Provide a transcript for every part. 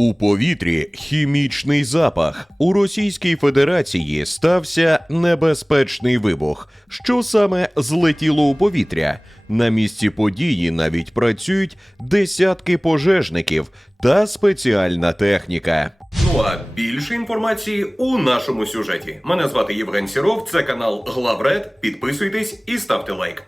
У повітрі хімічний запах. У Російській Федерації стався небезпечний вибух. Що саме злетіло у повітря? На місці події навіть працюють десятки пожежників та спеціальна техніка. Ну а більше інформації у нашому сюжеті. Мене звати Євген Сіров, це канал Главред. Підписуйтесь і ставте лайк.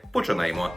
Починаємо.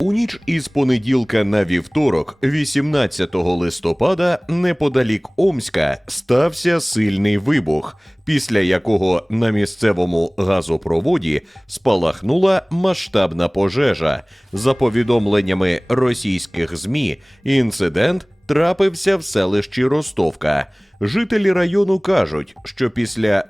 У ніч із понеділка на вівторок, 18 листопада, неподалік Омська, стався сильний вибух, після якого на місцевому газопроводі спалахнула масштабна пожежа. За повідомленнями російських ЗМІ, інцидент трапився в селищі Ростовка. Жителі району кажуть, що після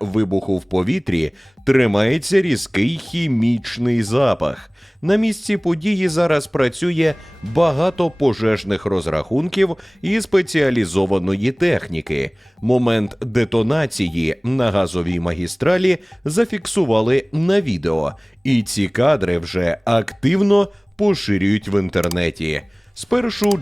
вибуху в повітрі тримається різкий хімічний запах. На місці події зараз працює багато пожежних розрахунків і спеціалізованої техніки. Момент детонації на газовій магістралі зафіксували на відео, і ці кадри вже активно поширюють в інтернеті. Спершу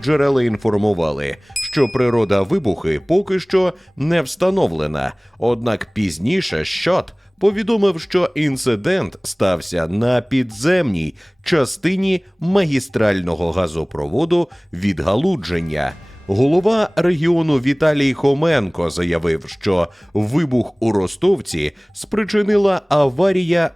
джерела інформували, що природа вибухи поки що не встановлена, однак пізніше щот повідомив, що інцидент стався на підземній частині магістрального газопроводу відгалудження. Голова регіону Віталій Хоменко заявив, що вибух у Ростовці спричинила аварія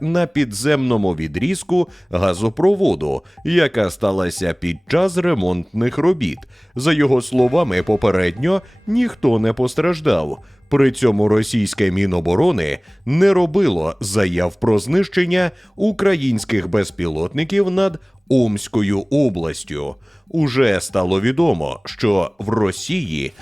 на підземному відрізку газопроводу, яка сталася під час ремонтних робіт. За його словами, попередньо ніхто не постраждав. При цьому російське міноборони не робило заяв про знищення українських безпілотників над Омською областю. Уже стало відомо, що в Росії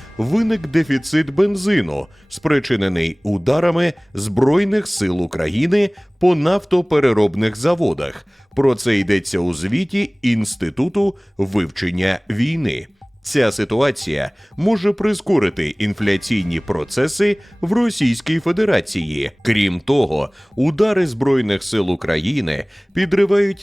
виник дефіцит бензину, спричинений ударами Збройних сил України по нафтопереробних заводах. Про це йдеться у звіті Інституту вивчення війни. Ця ситуація може прискорити інфляційні процеси в Російській Федерації. Крім того, удари Збройних сил України підривають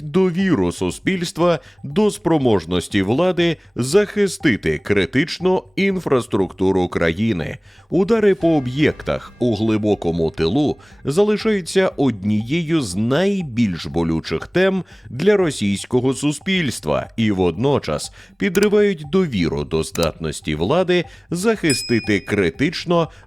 довіру суспільства до спроможності влади захистити критичну інфраструктуру країни. Удари по об'єктах у глибокому тилу залишаються однією з найбільш болючих тем для російського суспільства і водночас підривають довіру до здатності влади захистити критично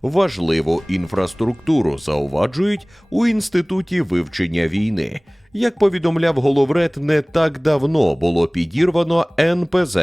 важливу інфраструктуру, зауважують у інституті вивчення війни. Як повідомляв головред, не так давно було підірвано НПЗ,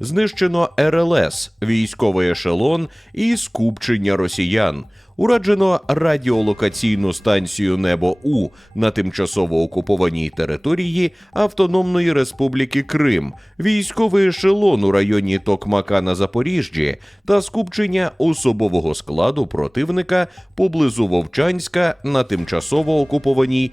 знищено РЛС, військовий ешелон і скупчення росіян. Ураджено радіолокаційну станцію Небо У на тимчасово окупованій території Автономної Республіки Крим, військовий ешелон у районі Токмака на Запоріжжі та скупчення особового складу противника поблизу Вовчанська на тимчасово окупованій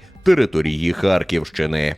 території Харківщини.